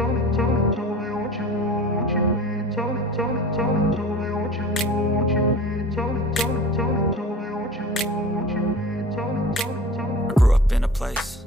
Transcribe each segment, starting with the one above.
tell me, tell me, tell me what you want, what you need. Tell me, tell me, tell me, tell me what you want, what you need. Tell me, tell me, tell me, tell me what you want, what you need. Tell me, tell me, tell me. I grew up in a place.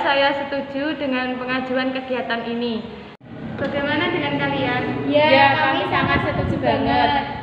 Saya setuju dengan pengajuan kegiatan ini. Bagaimana dengan kalian? Ya, kami sangat setuju banget. Oke,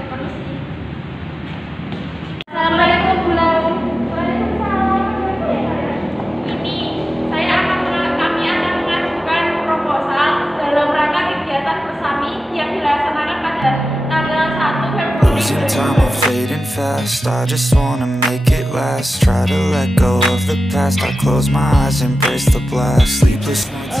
fast. I just wanna make it last. Try to let go of the past. I close my eyes, embrace the blast. Sleepless nights,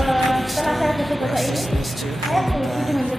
restlessness to back.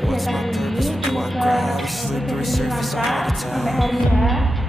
What's my purpose? What do I grab? A slippery surface, to sampai tell.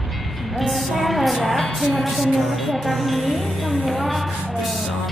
saya harap dengan adanya kegiatan ini semua eh,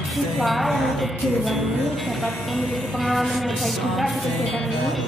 siswa yang ikut luar ini dapat memiliki pengalaman yang baik juga di kegiatan ini.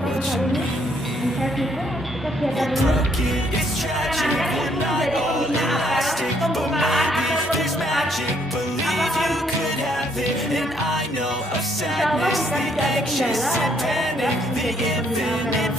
Baik, saya we're broken, it's tragic We're not all elastic But maybe there's magic. Believe you could have it And I know of sadness The anxious and panic The infinite